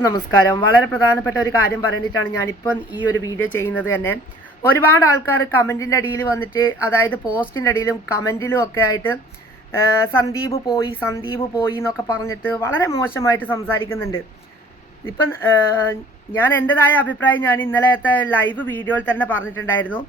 നമസ്കാരം. വളരെ പ്രധാനപ്പെട്ട ഒരു കാര്യം പറഞ്ഞിട്ടാണ് ഞാനിപ്പം ഈ ഒരു വീഡിയോ ചെയ്യുന്നത് തന്നെ. ഒരുപാട് ആൾക്കാർ കമന്റിന്റെ അടിയിൽ വന്നിട്ട് അതായത് പോസ്റ്റിന്റെ അടിയിലും കമന്റിലും ഒക്കെ ആയിട്ട് സന്ദീപ് പോയി സന്ദീപ് പോയി എന്നൊക്കെ പറഞ്ഞിട്ട് വളരെ മോശമായിട്ട് സംസാരിക്കുന്നുണ്ട്. ഇപ്പം ഞാൻ എന്റെതായ അഭിപ്രായം ഞാൻ ഇന്നലത്തെ ലൈവ് വീഡിയോയിൽ തന്നെ പറഞ്ഞിട്ടുണ്ടായിരുന്നു.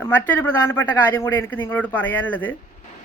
മറ്റൊരു പ്രധാനപ്പെട്ട കാര്യം കൂടി എനിക്ക് നിങ്ങളോട് പറയാനുള്ളത്.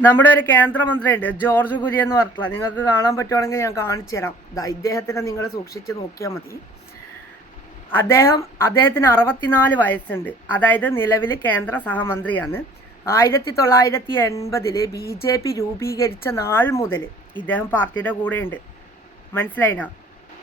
നമ്മുടെ ഒരു കേന്ദ്രമന്ത്രിയുണ്ട്. ജോർജ് കുര്യൻ എന്ന് പറഞ്ഞിട്ടുള്ള. നിങ്ങൾക്ക് കാണാൻ പറ്റുവാണെങ്കിൽ ഞാൻ കാണിച്ചു തരാം. ഇദ്ദേഹത്തിനെ നിങ്ങൾ സൂക്ഷിച്ച് നോക്കിയാൽ മതി. അദ്ദേഹം അദ്ദേഹത്തിന് അറുപത്തിനാല് വയസ്സുണ്ട്. അതായത് നിലവിൽ കേന്ദ്ര സഹമന്ത്രിയാണ്. ആയിരത്തി തൊള്ളായിരത്തി എൺപതിൽ ബി ജെ പി രൂപീകരിച്ച നാൾ മുതൽ ഇദ്ദേഹം പാർട്ടിയുടെ കൂടെയുണ്ട്. മനസ്സിലായിനാ?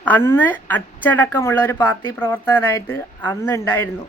അന്ന് അച്ചടക്കമുള്ള ഒരു പാർട്ടി പ്രവർത്തകനായിട്ട് അന്ന് ഉണ്ടായിരുന്നു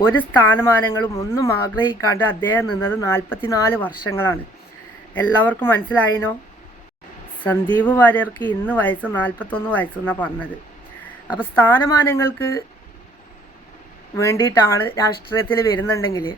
ഒരു സ്ഥാനമാനങ്ങളും ഒന്നും ആഗ്രഹിക്കാണ്ട് അദ്ദേഹം നിന്നത് നാൽപ്പത്തിനാല് വർഷങ്ങളാണ്. എല്ലാവർക്കും മനസ്സിലായിനോ? സന്ദീപ് വാര്യർക്ക് ഇന്ന് വയസ്സ് നാൽപ്പത്തൊന്ന് വയസ്സെന്നാണ് പറഞ്ഞത്. അപ്പോൾ സ്ഥാനമാനങ്ങൾക്ക് വേണ്ടിയിട്ടാണ് രാഷ്ട്രീയത്തിൽ വരുന്നുണ്ടെങ്കിൽ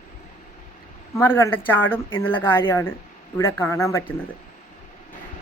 മറുകണ്ട ചാടും എന്നുള്ള കാര്യമാണ് ഇവിടെ കാണാൻ പറ്റുന്നത്.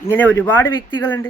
ഇങ്ങനെ ഒരുപാട് വ്യക്തികളുണ്ട്.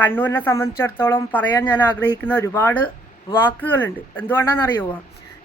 കണ്ണൂരിനെ സംബന്ധിച്ചിടത്തോളം പറയാൻ ഞാൻ ആഗ്രഹിക്കുന്ന ഒരുപാട് വാക്കുകളുണ്ട്. എന്തുകൊണ്ടാണെന്നറിയുമോ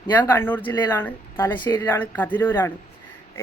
ഞാൻ കണ്ണൂർ ജില്ലയിലാണ് തലശ്ശേരിയിലാണ് കതിരൂരാണ്.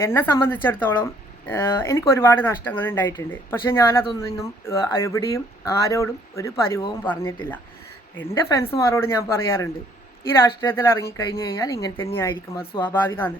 എന്നെ സംബന്ധിച്ചിടത്തോളം എനിക്ക് ഒരുപാട് നഷ്ടങ്ങൾ ഉണ്ടായിട്ടുണ്ട്. പക്ഷേ ഞാനതൊന്നും എവിടെയും ആരോടും ഒരു പരിവവും പറഞ്ഞിട്ടില്ല. എന്റെ ഫ്രണ്ട്സുമാരോട് ഞാൻ പറയാറുണ്ട് ഈ രാഷ്ട്രീയത്തിൽ ഇറങ്ങിക്കഴിഞ്ഞു കഴിഞ്ഞാൽ ഇങ്ങനെ തന്നെയായിരിക്കും അത് സ്വാഭാവികമാണ്.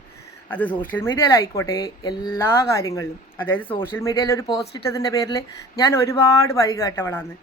അത് സോഷ്യൽ മീഡിയയിലായിക്കോട്ടെ എല്ലാ കാര്യങ്ങളിലും. അതായത് സോഷ്യൽ മീഡിയയിൽ ഒരു പോസ്റ്റ് ഇട്ടതിന്റെ പേരിൽ ഞാൻ ഒരുപാട് വഴി കേട്ടവളാണ്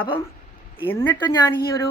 അപ്പം എന്നിട്ടും ഞാൻ ഈ ഒരു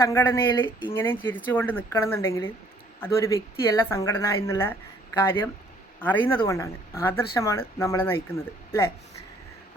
സംഘടനയിൽ ഇങ്ങനെ ചിരിച്ചുകൊണ്ട് നിൽക്കണമെന്നുണ്ടെങ്കിൽ അതൊരു വ്യക്തിയല്ല സംഘടന എന്നുള്ള കാര്യം അറിയുന്നത് കൊണ്ടാണ്. ആദർശമാണ് നമ്മളെ നയിക്കുന്നത് അല്ലേ?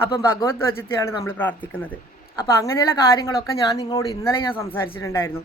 അപ്പം ഭഗവത് ധ്വജത്തെയാണ് നമ്മൾ പ്രാർത്ഥിക്കുന്നത്. അപ്പം അങ്ങനെയുള്ള കാര്യങ്ങളൊക്കെ ഞാൻ നിങ്ങളോട് ഇന്നലെ ഞാൻ സംസാരിച്ചിട്ടുണ്ടായിരുന്നു.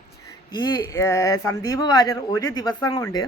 ഈ സന്ദീപ് വാര്യർ ഒരു ദിവസം കൊണ്ട്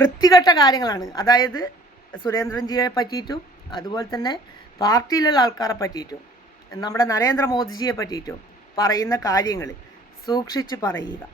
വൃത്തികെട്ട കാര്യങ്ങളാണ്. അതായത് സുരേന്ദ്രൻജിയെ പറ്റിയിട്ടും അതുപോലെ തന്നെ പാർട്ടിയിലുള്ള ആൾക്കാരെ പറ്റിയിട്ടും നമ്മുടെ നരേന്ദ്രമോദിജിയെ പറ്റിയിട്ടും പറയുന്ന കാര്യങ്ങൾ സൂക്ഷിച്ച് പറയുക.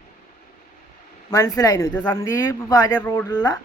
മനസ്സിലായിരുന്നു ഇത് സന്ദീപ് ഭാര്യ റോഡുള്ള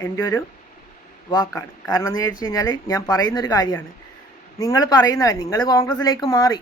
എന്റെ ഒരു വാക്കാണ്. കാരണം എന്ന് വെച്ച് കഴിഞ്ഞാൽ ഞാൻ പറയുന്നൊരു കാര്യമാണ്. നിങ്ങൾ പറയുന്ന നിങ്ങൾ കോൺഗ്രസ്സിലേക്ക് മാറി.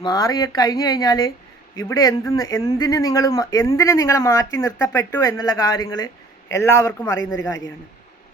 മാറി കഴിഞ്ഞു കഴിഞ്ഞാൽ ഇവിടെ എന്തിന് എന്തിന് നിങ്ങൾ എന്തിന് നിങ്ങളെ മാറ്റി നിർത്തപ്പെട്ടു എന്നുള്ള കാര്യങ്ങൾ എല്ലാവർക്കും അറിയുന്നൊരു കാര്യമാണ്.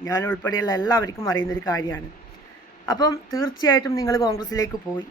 ഞാൻ ഉൾപ്പെടെയുള്ള എല്ലാവർക്കും അറിയുന്നൊരു കാര്യമാണ്. അപ്പം തീർച്ചയായിട്ടും നിങ്ങൾ കോൺഗ്രസ്സിലേക്ക് പോയി.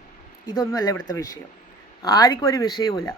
ഇതൊന്നുമല്ല ഇവിടുത്തെ വിഷയം. ആർക്കും ഒരു വിഷയവുമില്ല.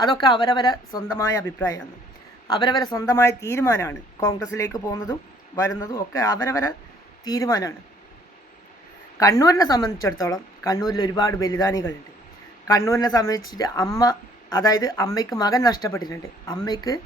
അതൊക്കെ അവരവരെ സ്വന്തമായ അഭിപ്രായമാണ്. അവരവരെ സ്വന്തമായ തീരുമാനമാണ്. കോൺഗ്രസ്സിലേക്ക് പോകുന്നതും വരുന്നതും ഒക്കെ അവരവരെ തീരുമാനമാണ്. കണ്ണൂരിനെ സംബന്ധിച്ചിടത്തോളം കണ്ണൂരിൽ ഒരുപാട് ബലിദാനികളുണ്ട്. കണ്ണൂരിനെ സംബന്ധിച്ചിട്ട് അമ്മ അതായത് അമ്മയ്ക്ക് മകൻ നഷ്ടപ്പെട്ടിട്ടുണ്ട്. അമ്മയ്ക്ക്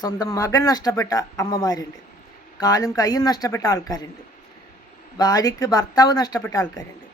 സ്വന്തം മകൻ നഷ്ടപ്പെട്ട അമ്മമാരുണ്ട്. കാലും കൈയും നഷ്ടപ്പെട്ട ആൾക്കാരുണ്ട്. ഭാര്യയ്ക്ക് ഭർത്താവ് നഷ്ടപ്പെട്ട ആൾക്കാരുണ്ട്.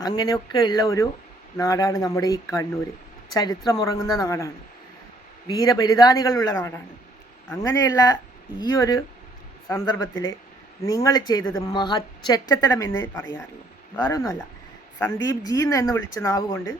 അങ്ങനെയൊക്കെ ഉള്ള ഒരു നാടാണ് നമ്മുടെ ഈ കണ്ണൂർ ചരിത്രമുറങ്ങുന്ന നാടാണ്. വീരബലിദാനികളുള്ള നാടാണ്. അങ്ങനെയുള്ള ഈ ഒരു സന്ദർഭത്തിൽ നിങ്ങൾ ചെയ്തത് മഹച്ചറ്റത്തരം എന്ന് പറയാറുള്ളൂ. വേറെ ഒന്നുമല്ല സന്ദീപ് ജി എന്ന് വിളിച്ച നാവ് കൊണ്ട്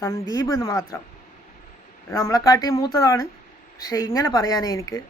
സന്ദീപ് എന്ന് മാത്രം. നമ്മളെക്കാട്ടി മൂത്തതാണ്. പക്ഷേ ഇങ്ങനെ പറയാനേ എനിക്ക്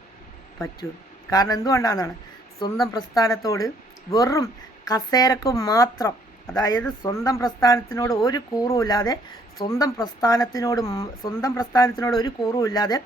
പറ്റൂ. കാരണം എന്തുകൊണ്ടാണെന്നാണ്? സ്വന്തം പ്രസ്ഥാനത്തോട് വെറും കസേരക്കും മാത്രം അതായത് സ്വന്തം പ്രസ്ഥാനത്തിനോട് ഒരു കൂറുമില്ലാതെ സ്വന്തം പ്രസ്ഥാനത്തിനോട് സ്വന്തം പ്രസ്ഥാനത്തിനോട് ഒരു കൂറുമില്ലാതെ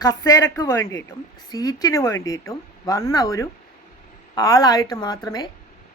കസേരക്ക് വേണ്ടിയിട്ടും സീറ്റിന് വേണ്ടിയിട്ടും വന്ന ഒരു ആളായിട്ട് മാത്രമേ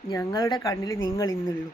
ഞങ്ങളുടെ കണ്ണിൽ നിങ്ങൾ ഇന്നുള്ളൂ.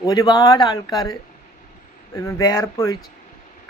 ഒരുപാട് ആൾക്കാർ വേർപ്പൊഴിച്ച്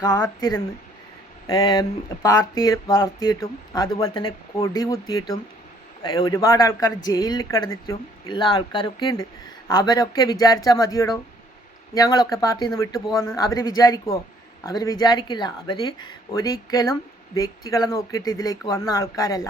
കാത്തിരുന്ന് പാർട്ടിയിൽ വളർത്തിയിട്ടും അതുപോലെ തന്നെ കൊടി കുത്തിയിട്ടും ഒരുപാട് ആൾക്കാർ ജയിലിൽ കിടന്നിട്ടും ഉള്ള ആൾക്കാരൊക്കെ ഉണ്ട്. അവരൊക്കെ വിചാരിച്ചാൽ മതിയടോ. ഞങ്ങളൊക്കെ പാർട്ടിയിൽ നിന്ന് വിട്ടു പോകുമെന്ന് അവർ വിചാരിക്കുമോ അവർ വിചാരിക്കില്ല. അവർ ഒരിക്കലും വ്യക്തികളെ നോക്കിയിട്ട് ഇതിലേക്ക് വന്ന ആൾക്കാരല്ല.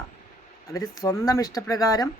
അവർ സ്വന്തം ഇഷ്ടപ്രകാരം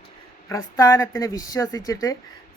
പ്രസ്ഥാനത്തിനെ വിശ്വസിച്ചിട്ട്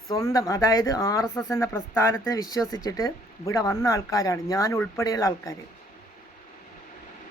സ്വന്തം അതായത് ആർ എസ് എസ് എന്ന പ്രസ്ഥാനത്തിനെ വിശ്വസിച്ചിട്ട് ഇവിടെ വന്ന ആൾക്കാരാണ്. ഞാൻ ഉൾപ്പെടെയുള്ള ആൾക്കാർ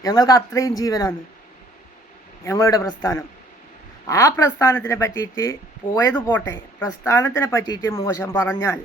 ഞങ്ങൾക്ക് അത്രയും ജീവനാണ് ഞങ്ങളുടെ പ്രസ്ഥാനം. ആ പ്രസ്ഥാനത്തിനെ പറ്റിയിട്ട് പോയത് പോട്ടെ. പ്രസ്ഥാനത്തിനെ പറ്റിയിട്ട് മോശം പറഞ്ഞാൽ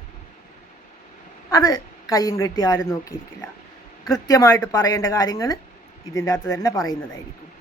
അത് കയ്യും കെട്ടി ആരും നോക്കിയിരിക്കില്ല. കൃത്യമായിട്ട് പറയേണ്ട കാര്യങ്ങൾ ഇതിന്റെ അകത്ത് തന്നെ പറയുന്നതായിരിക്കും.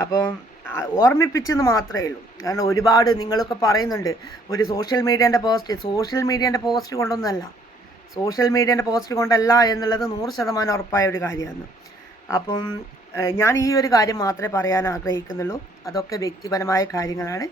അപ്പം ആ, ഓർമ്മിപ്പിച്ചെന്ന് മാത്രമേ ഉള്ളൂ. കാരണം ഒരുപാട് നിങ്ങളൊക്കെ പറയുന്നുണ്ട് ഒരു സോഷ്യൽ മീഡിയേന്റെ പോസ്റ്റ് സോഷ്യൽ മീഡിയേന്റെ പോസ്റ്റ് കൊണ്ടൊന്നുമല്ല. സോഷ്യൽ മീഡിയേന്റെ പോസ്റ്റ് കൊണ്ടല്ല എന്നുള്ളത് നൂറ് ശതമാനം ഉറപ്പായ ഒരു കാര്യമാണ്. അപ്പം ഞാൻ ഈ ഒരു കാര്യം മാത്രമേ പറയാൻ ആഗ്രഹിക്കുന്നുള്ളൂ. അതൊക്കെ വ്യക്തിപരമായ കാര്യങ്ങളാണ്.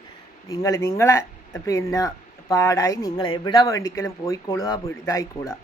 നിങ്ങൾ നിങ്ങളെ പിന്നെ പാടായി നിങ്ങൾ എവിടെ വേണ്ടിക്കലും പോയിക്കൊള്ളുക ഇതായിക്കൊള്ളുക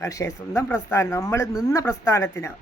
പക്ഷേ സ്വന്തം പ്രസ്ഥാനം നമ്മൾ നിന്ന പ്രസ്ഥാനത്തിനാണ്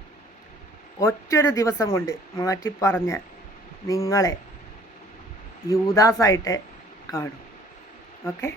ഒറ്റൊരു ദിവസം കൊണ്ട് മാറ്റിപ്പറഞ്ഞ് നിങ്ങളെ യൂദാസായിട്ട് കാണും. ഓക്കെ?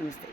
നമസ്തേ.